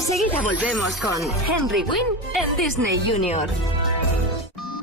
Enseguida volvemos con Henry Wynn en Disney Junior.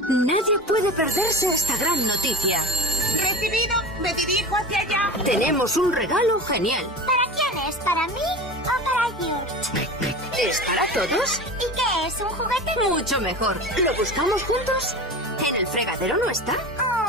Nadie puede perderse esta gran noticia. Recibido, me dirijo hacia allá. Tenemos un regalo genial. ¿Para quién es? ¿Para mí o para George? ¿Es para todos? ¿Y qué es? ¿Un juguete? Mucho mejor. ¿Lo buscamos juntos? ¿En el fregadero no está?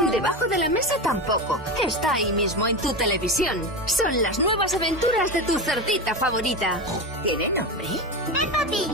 Debajo de la mesa tampoco. Está ahí mismo en tu televisión. Son las nuevas aventuras de tu cerdita favorita. ¿Tiene nombre? ¡Peppa Pig!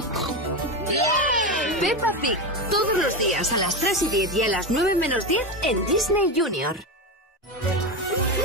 Peppa Pig. Todos los días a las 3 y 10 y a las 9 menos 10 en Disney Junior.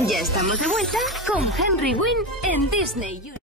Ya estamos de vuelta con Henry Wynn en Disney Junior.